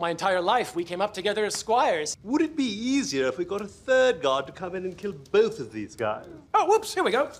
My entire life, we came up together as squires. Would it be easier if we got a third guard to come in and kill both of these guys? Oh, whoops, here we go.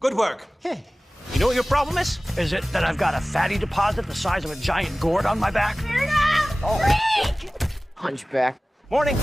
Good work. Hey. You know what your problem is? Is it that I've got a fatty deposit the size of a giant gourd on my back? Hunchback. Oh. Morning.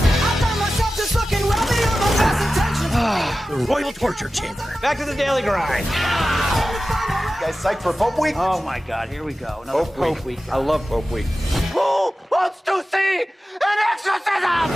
The Royal Torture Chamber. Back to the daily grind. guys psyched for Pope Week? Oh my God, here we go. Another Pope, Week. I love Pope Week. Who wants to see an exorcism?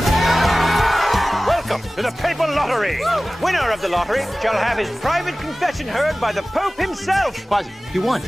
Welcome to the Papal Lottery. Winner of the lottery shall have his private confession heard by the Pope himself. Quasi, you won.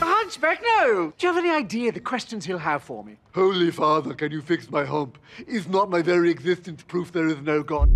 Hunchback, no. Do you have any idea the questions he'll have for me? Holy Father, can you fix my hump? Is not my very existence proof there is no God?